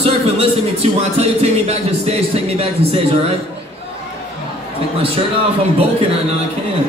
surfing, listen to me too. When I tell you take me back to stage, take me back to stage, alright? Take my shirt off, I'm bulking right now, I can't.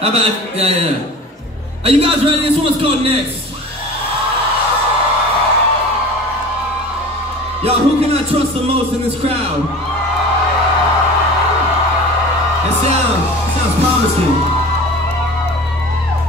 How about, yeah, yeah. Are you guys ready? This one's called Next. Y'all, who can I trust the most in this crowd? It sounds, it sounds promising.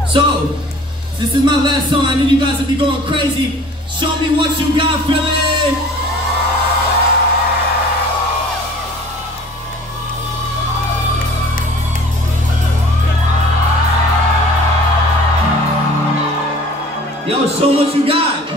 So, this is my last song. I need you guys to be going crazy. Show me what you got, Philly! Yo, show what you got.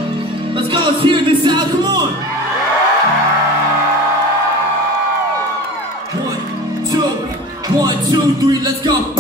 Let's go, let's hear this out, come on. One, two, one, two, three, let's go.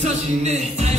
Touching it. I just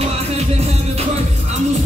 I. I I.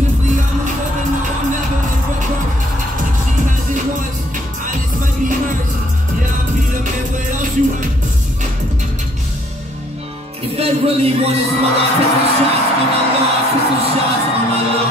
If I they really want to smoke, I'll take some shots on my. I'll take some shots on my low.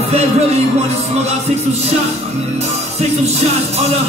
If they really want to smoke, I'll take some shots. Take some shots on the.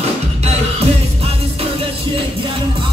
Hey, bitch, I just heard that shit. Yeah,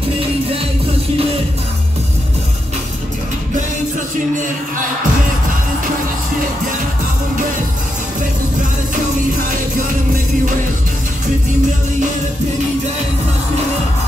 they ain't touching it. Touching it. I shit. Yeah, red. People gotta tell me how they gonna make me rich. 50 million a penny, ain't touching it.